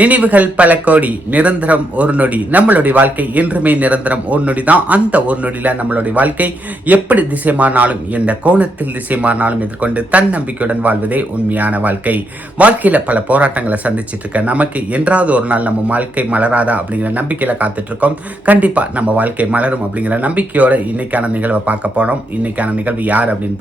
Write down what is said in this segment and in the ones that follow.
நினைவுகள் பல கோடி நிரந்தரம் ஒரு நொடி. நம்மளுடைய வாழ்க்கை என்றுமே நிரந்தரம் ஒரு நொடி தான். அந்த ஒரு நொடியில நம்மளுடைய வாழ்க்கை எப்படி திசை மாறினாலும் எந்த கோணத்தில் திசை மாறினாலும் எதிர்கொண்டு தன்னம்பிக்கையுடன் வாழ்வதே உண்மையான வாழ்க்கை. வாழ்க்கையில பல போராட்டங்களை சந்திச்சுட்டு இருக்க நமக்கு என்றாவது ஒரு நாள் நம்ம வாழ்க்கை மலராதா அப்படிங்கிற நம்பிக்கையில காத்துட்டு இருக்கோம். கண்டிப்பா நம்ம வாழ்க்கை மலரும் அப்படிங்கிற நம்பிக்கையோட இன்னைக்கான நிகழ்வை பார்க்க போறோம். இன்னைக்கான நிகழ்வு யார் அப்படின்னு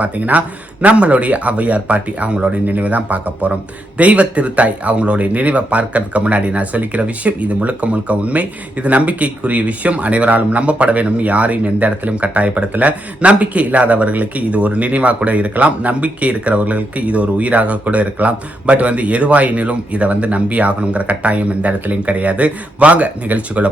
பார்த்தீங்கன்னா நம்மளுடைய ஔவையார் பாட்டி அவங்களுடைய நினைவை தான் பார்க்க போறோம். தெய்வ திருத்தாய் அவங்களுடைய நினைவை பார்க்கறதுக்கு முன்னாடி நான் சொல்லிக்கிற விஷயம் இது முழுக்க முழுக்க உண்மை. இது நம்பிக்கைக்குரிய விஷயம். அனைவராலும் நம்பப்பட வேணும்னு யாரையும் எந்த இடத்திலும் கட்டாயப்படுத்தல. நம்பிக்கை இல்லாதவர்களுக்கு இது ஒரு நினைவாக கூட இருக்கலாம். நம்பிக்கை இருக்கிறவர்களுக்கு இது ஒரு உயிராக கூட இருக்கலாம். பட் வந்து எதுவாயினிலும் இதை வந்து நம்பி ஆகணுங்கிற கட்டாயம் எந்த இடத்துலையும் கிடையாது. வாங்க நிகழ்ச்சிக்குள்ள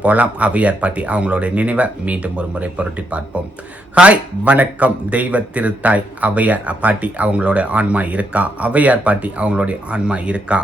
போகலாம் அவையார் பாட்டி அவங்களுடைய நினைவை மீண்டும் ஒரு முறை புரட்டி பார்ப்போம். ஹாய் வணக்கம். தெய்வ திருத்தாய் அவையார் பாட்டி அவங்களோட ஆன்மா இருக்கா? அவையார் பாட்டி அவங்களுடைய ஆன்மா இருக்கா?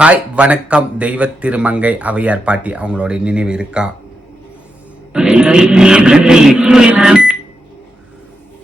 ஹாய் வணக்கம். தெய்வ திருமங்கை அவையார் பாட்டி அவங்களுடைய நினைவு இருக்கா?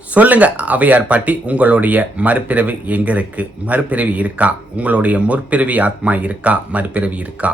சொல்லுங்க அவையார் பாட்டி உங்களுடைய மறுபிறவி எங்க இருக்கு? மறுபிறவி இருக்கா? உங்களுடைய முற்பிறவி ஆத்மா இருக்கா? மறுபிறவி இருக்கா?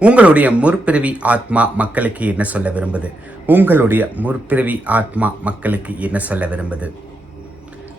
உங்களுடைய முற்பிறவி ஆத்மா மக்களுக்கு என்ன சொல்ல விரும்புது? உங்களுடைய முற்பிறவி ஆத்மா மக்களுக்கு என்ன சொல்ல விரும்புது?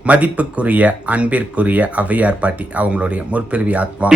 மதிப்புக்குரிய அன்பிற்குரிய அவையார் பாட்டி அவங்களுடைய முற்பிறவி ஆத்மா.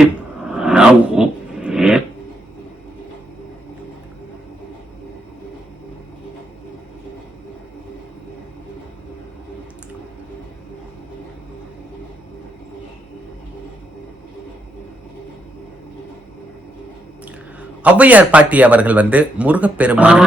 ஔவையார் பாட்டி அவர்கள் வந்து முருகப்பெருமான்.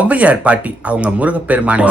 ஔவையார் பாட்டி அவங்க முருகப்பெருமானை.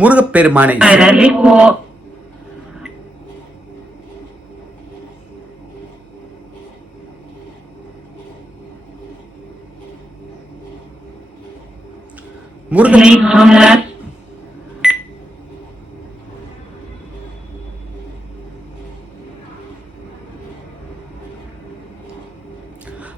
முருகப்பெருமானை. முருகன்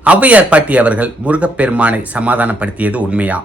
ஔவையார் பாட்டி அவர்கள் முருகப்பெருமானை சமாதானப்படுத்தியது உண்மையா?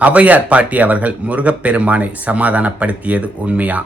ஔவையார் பாட்டி அவர்கள் முருகப்பெருமானை சமாதானப்படுத்தியது உண்மையா?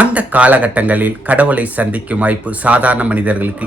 அந்த காலகட்டங்களில் கடவுளை சந்திக்கும் வாய்ப்பு சாதாரண மனிதர்களுக்கு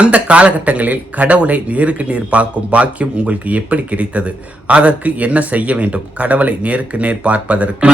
அந்த காலகட்டங்களில் கடவுளை நேருக்கு நேர் பார்க்கும் பாக்கியம் உங்களுக்கு எப்படி கிடைத்தது? அதற்கு என்ன செய்ய வேண்டும்? கடவுளை நேருக்கு நேர் பார்ப்பதற்கு.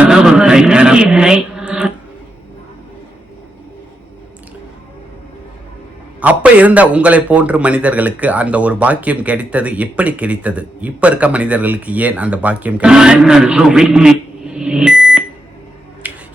அப்போ இருந்த உங்களை போன்ற மனிதர்களுக்கு அந்த ஒரு பாக்கியம் கிடைத்தது? எப்படி கிடைத்தது? இப்ப இருக்க மனிதர்களுக்கு ஏன் அந்த பாக்கியம் கிடைத்தது?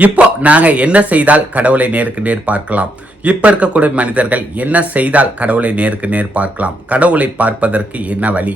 இப்போ நாங்க என்ன செய்தால் கடவுளை நேருக்கு நேர் பார்க்கலாம்? இப்ப இருக்கக்கூடிய மனிதர்கள் என்ன செய்தால் கடவுளை நேருக்கு நேர் பார்க்கலாம்? கடவுளை பார்ப்பதற்கு என்ன வழி?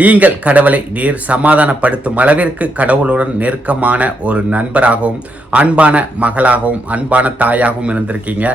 நீங்கள் கடவுளை நீர் சமாதானப்படுத்தும் அளவிற்கு கடவுளுடன் நெருக்கமான ஒரு நண்பராகவும் அன்பான மகளாகவும் அன்பான தாயாகவும் இருந்திருக்கீங்க.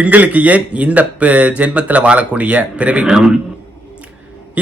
எங்களுக்கு ஏன் இந்த ஜென்மத்தில் வாழக்கூடிய பிறவி?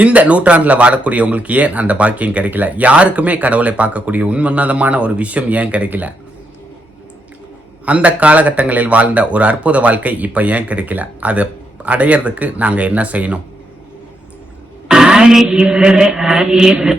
இந்த நூற்றாண்டில் வாழக்கூடிய உங்களுக்கு ஏன் அந்த பாக்கியம் கிடைக்கல? யாருக்குமே கடவுளை பார்க்கக்கூடிய உண்மன்னதமான ஒரு விஷயம் ஏன் கிடைக்கல? அந்த காலகட்டங்களில் வாழ்ந்த ஒரு அற்புத வாழ்க்கை இப்போ ஏன் கிடைக்கல? அது அடையிறதுக்கு நாங்கள் என்ன செய்யணும்? அறியது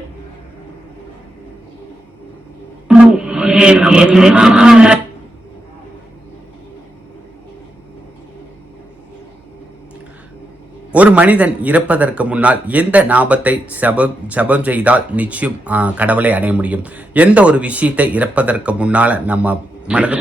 ஒரு மனிதன் இறப்பதற்கு முன்னால் எந்த ஞாபத்தை ஜபம் ஜபம் செய்தால் நிச்சயம் கடவுளை அடைய முடியும் எந்த ஒரு விஷயத்தை இறப்பதற்கு முன்னால நம்ம மனது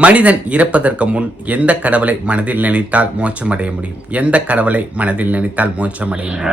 மனிதன் இறப்பதற்கு முன் எந்த கடவுளை மனதில் நினைத்தால் மோட்சம் அடைய முடியும்? எந்த கடவுளை மனதில் நினைத்தால் மோட்சம் அடைய முடியும்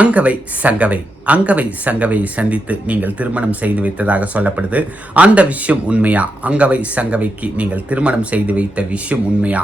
அங்கவை சங்கவை அங்கவை சங்கவையை சந்தித்து நீங்கள் திருமணம் செய்து வைத்ததாக சொல்லப்படுது. அந்த விஷயம் உண்மையா? அங்கவை சங்கவைக்கு நீங்கள் திருமணம் செய்து வைத்த விஷயம் உண்மையா?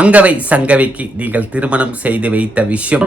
அங்கவை சங்கவைக்கு நீங்கள் திருமணம் செய்து வைத்த விஷயம்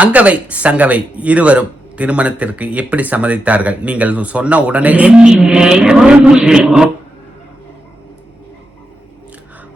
அங்கவை சங்கவை இருவரும் திருமணத்திற்கு எப்படி சம்மதித்தார்கள்? நீங்கள் சொன்ன உடனே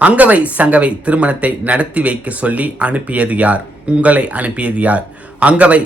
அங்கவை சங்கவை திருமணத்தை நடத்தி வைக்க சொல்லி அனுப்பியது யார்? உங்களை அனுப்பியது யார்? அங்கவை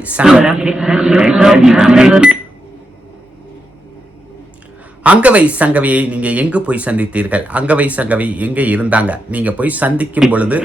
அங்கவை சங்கவையை நீங்க எங்கு போய் சந்தித்தீர்கள்? அங்கவை சங்கவை எங்க இருந்தாங்க? நீங்க போய் சந்திக்கும் பொழுது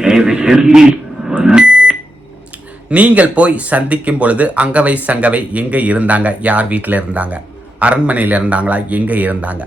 நீங்கள் போய் சந்திக்கும் பொழுது அங்கவை சங்கவை எங்க இருந்தாங்க? யார் வீட்டில் இருந்தாங்க? அரண்மனையில் இருந்தாங்களா? எங்க இருந்தாங்க?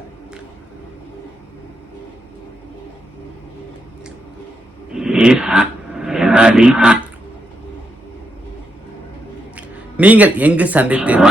நீங்கள் எங்கு சந்தித்தீர்கள்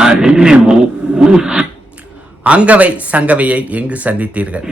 அங்கவை சங்கவையை எங்கு சந்தித்தீர்கள்?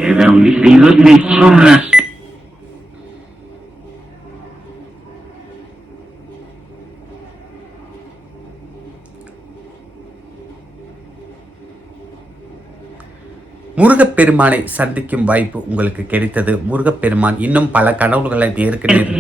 முருகப்பெருமானை சந்திக்கும் வாய்ப்பு உங்களுக்கு கிடைத்தது. முருகப்பெருமான் இன்னும் பல கனவுகளை நேருக்கு நேர்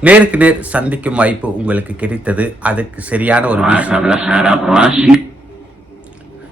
நேருக்கு நேர் சந்திக்கும் வாய்ப்பு உங்களுக்கு கிடைத்தது. அதுக்கு சரியான ஒரு விஷயம்.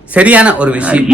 சரியான ஒரு விஷயம்.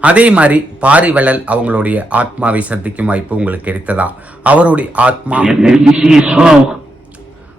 அதே மாதிரி பாரிவள்ளல் அவங்களுடைய ஆத்மாவை சந்திக்கும் வாய்ப்பு உங்களுக்கு கிடைத்ததா? அவருடைய ஆத்மா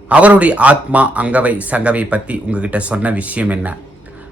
அவருடைய ஆத்மா அங்கவை சங்கவை பத்தி உங்ககிட்ட சொன்ன விஷயம் என்ன?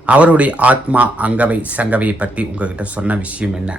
அவருடைய ஆத்மா அங்கவை சங்கவை பத்தி உங்ககிட்ட சொன்ன விஷயம் என்ன?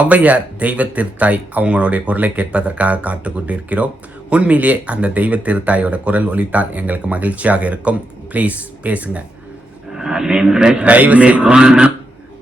ஔவையார் தெய்வ திருத்தாய் அவங்களுடைய குரலை கேட்பதற்காக காத்து கொண்டிருக்கிறோம். உண்மையிலேயே அந்த தெய்வ திருத்தாயோட குரல் ஒலித்தால் எங்களுக்கு மகிழ்ச்சியாக இருக்கும். ப்ளீஸ் பேசுங்க.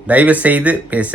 தயவு செய்து தயவு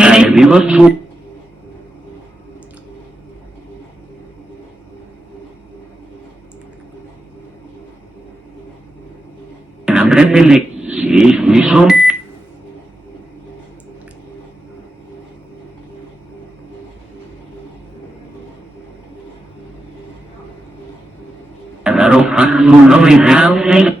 செய்து பேசுங்க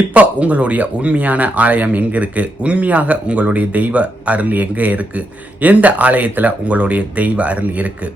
இப்போ உங்களுடைய உண்மையான ஆலயம் எங்கே இருக்கு? உண்மையாக உங்களுடைய தெய்வ அருள் எங்கே இருக்கு? எந்த ஆலயத்துல உங்களுடைய தெய்வ அருள் இருக்கு?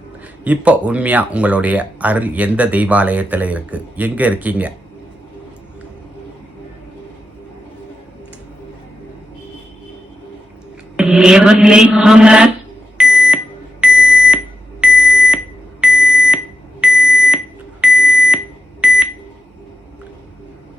இப்போ உண்மையா உங்களுடைய அருள் எந்த தெய்வாலயத்தில் இருக்கு? எங்க இருக்கீங்க?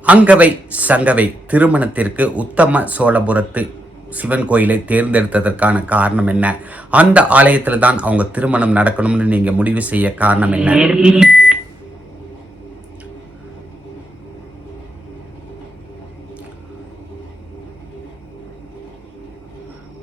அங்கவை சங்கவை திருமணத்திற்கு உத்தம சோழபுரத்து சிவன் கோயிலை தேர்ந்தெடுத்ததற்கான காரணம் என்ன? அந்த ஆலயத்துல தான் அவங்க திருமணம் நடக்கணும்னு நீங்க முடிவு செய்ய காரணம் என்ன?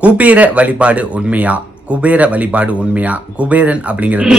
குபேர வழிபாடு உண்மையா? குபேர வழிபாடு உண்மையா? குபேரன் அப்படிங்கிறது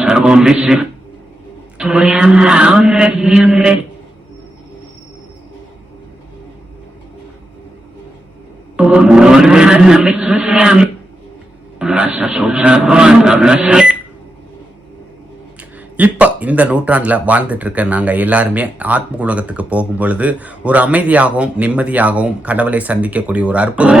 இப்போ இந்த நூற்றாண்டில் வாழ்ந்துட்டு இருக்க நாங்கள் எல்லாருமே ஆத்ம உலகத்துக்கு போகும் பொழுது ஒரு அமைதியாகவும் நிம்மதியாகவும் கடவுளை சந்திக்கக்கூடிய ஒரு அற்புதம்.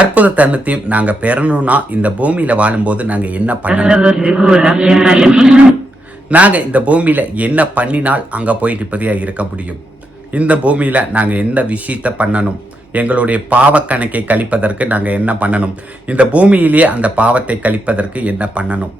அற்புத தருணத்தையும் நாங்கள் பெறணும்னா இந்த பூமியில் வாழும்போது நாங்கள் என்ன பண்ணணும்? நாங்கள் இந்த பூமியில் என்ன பண்ணினால் அங்கே போய் நிம்மதியாக இருக்க முடியும். இந்த பூமியில் நாங்கள் எந்த விஷயத்தை பண்ணணும்? எங்களுடைய பாவ கணக்கை கழிப்பதற்கு நாங்கள் என்ன பண்ணணும்? இந்த பூமியிலேயே அந்த பாவத்தை கழிப்பதற்கு என்ன பண்ணணும்?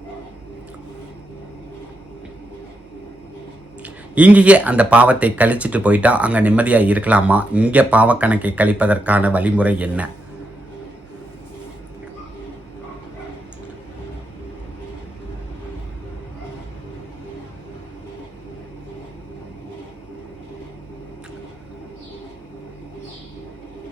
இங்கேயே அந்த பாவத்தை கழிச்சிட்டு போயிட்டா அங்கே நிம்மதியாக இருக்கலாமா? இங்கே பாவக்கணக்கை கழிப்பதற்கான வழிமுறை என்ன?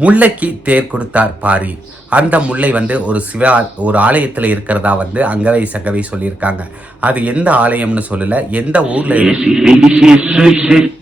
முல்லைக்கு தேர் கொடுத்தார் பாரி. அந்த முல்லை வந்து ஒரு சிவ ஒரு ஆலயத்தில் இருக்கிறதா வந்து அங்கவை சங்கவை சொல்லியிருக்காங்க. அது எந்த ஆலயம்னு சொல்லல எந்த ஊர்ல இருக்கு?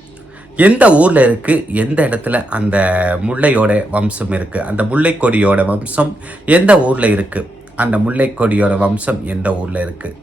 எந்த ஊர்ல இருக்கு? எந்த இடத்துல அந்த முல்லையோட வம்சம் இருக்கு? அந்த முல்லை கொடியோட வம்சம் எந்த ஊர்ல இருக்கு? அந்த முல்லை கொடியோட வம்சம் எந்த ஊர்ல இருக்கு.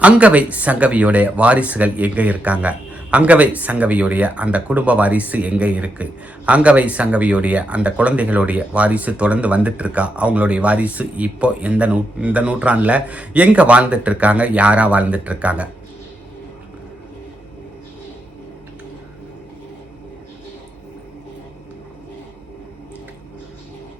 அங்கவை சங்கவியோட வாரிசுகள் எங்க இருக்காங்க? அங்கவை சங்கவியுடைய அந்த குடும்ப வாரிசு எங்கே இருக்கு? அங்கவை சங்கவியுடைய அந்த குழந்தைகளுடைய வாரிசு தொடர்ந்து வந்துட்டு இருக்கா அவங்களுடைய வாரிசு இப்போ எந்த நூ இந்த நூற்றாண்டில் எங்கே வாழ்ந்துட்டு இருக்காங்க யாரா வாழ்ந்துட்டு இருக்காங்க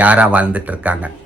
யாராக வாழ்ந்துட்டு இருக்காங்க யாரா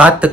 காத்து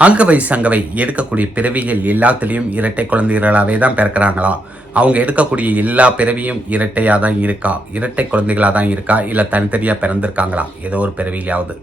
அங்கவை சங்கவை எடுக்கக்கூடிய பிறவிகள் எல்லாத்துலேயும் இரட்டை குழந்தைகளாகவே தான் பிறக்கிறாங்களா? அவங்க எடுக்கக்கூடிய எல்லா பிறவியும் இரட்டையாக தான் இருக்கா? இரட்டை குழந்தைகளாக தான் இருக்கா? இல்லை தனித்தனியாக பிறந்திருக்காங்களா? ஏதோ ஒரு பிறவியிலாவது.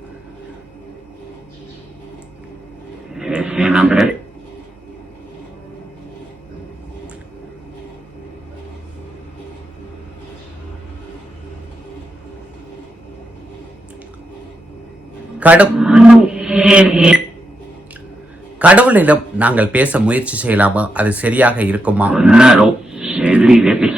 கடவுளிடம் நாங்கள் பேச முயற்சி செய்யலாமா? அது சரியாக இருக்குமா?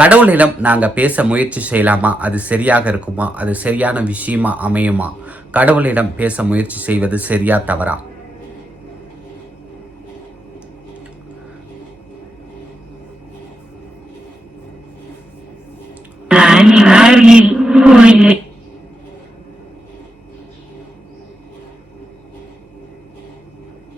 கடவுளிடம் நாங்கள் பேச முயற்சி செய்யலாமா? அது சரியாக இருக்குமா? அது சரியான விஷயமா அமையுமா? கடவுளிடம் பேச முயற்சி செய்வது சரியா தவறா?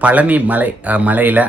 பழனி மலை மலையில் மலையில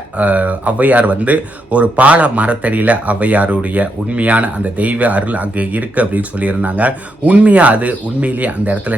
ஔவையார் வந்து ஒரு பால மரத்தடியில ஔவையாருடைய உண்மையான அந்த தெய்வ அருள் அங்கே இருக்கு அப்படின்னு சொல்லியிருந்தாங்க. உண்மையா அது? உண்மையிலேயே அந்த இடத்துல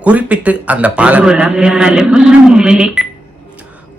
குறிப்பிட்டு அந்த பாலம்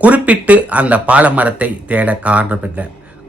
குறிப்பிட்டு அந்த பாலமரத்தை தேட காரணம் என்ன?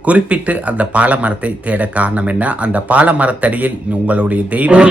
குறிப்பிட்டு அந்த பாலமரத்தை தேட காரணம் என்ன? அந்த பாலமரத்தடியில் உங்களுடைய தெய்வம்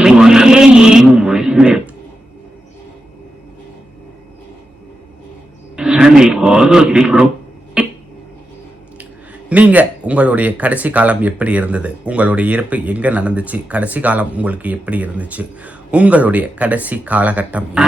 நீங்க உங்களுடைய கடைசி காலம் எப்படி இருந்தது? உங்களுடைய இறப்பு எங்க நடந்துச்சு? கடைசி காலம் உங்களுக்கு எப்படி இருந்துச்சு? உங்களுடைய கடைசி காலகட்டம் இது.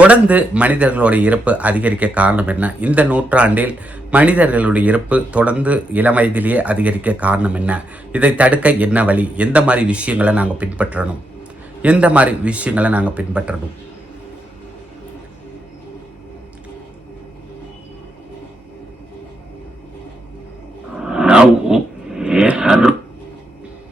தொடர்ந்து மனிதர்களுடைய இறப்பு அதிகரிக்க காரணம் என்ன? இந்த நூற்றாண்டில் மனிதர்களுடைய இறப்பு தொடர்ந்து இளம் வயதிலேயே அதிகரிக்க காரணம் என்ன? இதை தடுக்க என்ன வழி? எந்த மாதிரி விஷயங்களை நாங்கள் பின்பற்றணும்? எந்த மாதிரி விஷயங்களை நாங்கள் பின்பற்றணும்?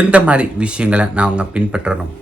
எந்த மாதிரி விஷயங்களை நாங்கள் பின்பற்றணும்?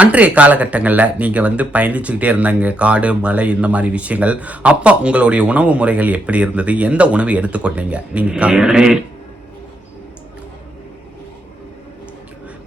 அன்றைய காலகட்டங்களில் நீங்கள் வந்து பயணிச்சுக்கிட்டே இருந்தாங்க. காடு மலை இந்த மாதிரி விஷயங்கள். அப்போ உங்களுடைய உணவு முறைகள் எப்படி இருந்தது? எந்த உணவு எடுத்துக்கொண்டீங்க? நீங்கள்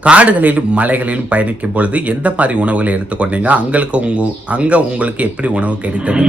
காடுகளிலும் மலைகளிலும் பயணிக்கும் பொழுது எந்த மாதிரி உணவுகளை எடுத்துக்கொண்டீங்க அங்களுக்கு உங்க அங்க உங்களுக்கு எப்படி உணவு கிடைத்தது?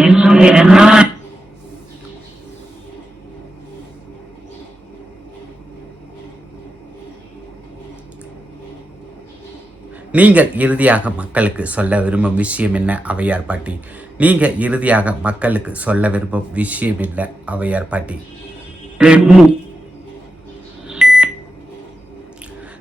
நீங்கள் இறுதியாக மக்களுக்கு சொல்ல விரும்பும் விஷயம் என்ன? அவையார் பாட்டி. நீங்க இறுதியாக மக்களுக்கு சொல்ல விரும்பும் விஷயம் என்ன? அவையார் பாட்டி.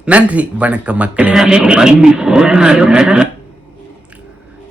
நன்றி வணக்கம் மக்களே.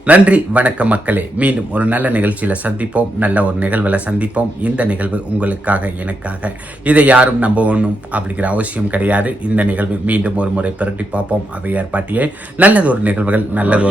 நன்றி வணக்கம் மக்களே. மீண்டும் ஒரு நல்ல நிகழ்ச்சியில் சந்திப்போம். நல்ல ஒரு நிகழ்வில் சந்திப்போம். இந்த நிகழ்வு உங்களுக்காக எனக்காக. இதை யாரும் நம்பணும் அப்படிங்கிற அவசியம் கிடையாது. இந்த நிகழ்வு மீண்டும் ஒரு முறை புரட்டி பார்ப்போம். அவையார் பாட்டியே நல்லது ஒரு நிகழ்வுகள் நல்லது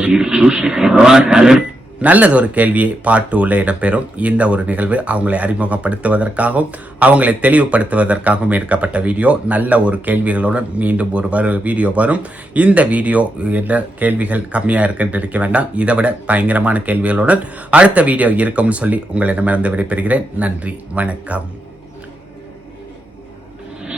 நல்லது ஒரு கேள்வியை பாட்டு உள்ள இடம்பெறும். இந்த ஒரு நிகழ்வு அவங்களை அறிமுகப்படுத்துவதற்காகவும் அவங்களை தெளிவுபடுத்துவதற்காகவும் எடுக்கப்பட்ட வீடியோ. நல்ல ஒரு கேள்விகளுடன் மீண்டும் ஒரு வரு வீடியோ வரும். இந்த வீடியோ என்ன கேள்விகள் கம்மியாக இருக்குன்னு நினைக்க வேண்டாம். இதை விட பயங்கரமான கேள்விகளுடன் அடுத்த வீடியோ இருக்கும்னு சொல்லி உங்களிடமிருந்து விடைபெறுகிறேன். நன்றி. வணக்கம்.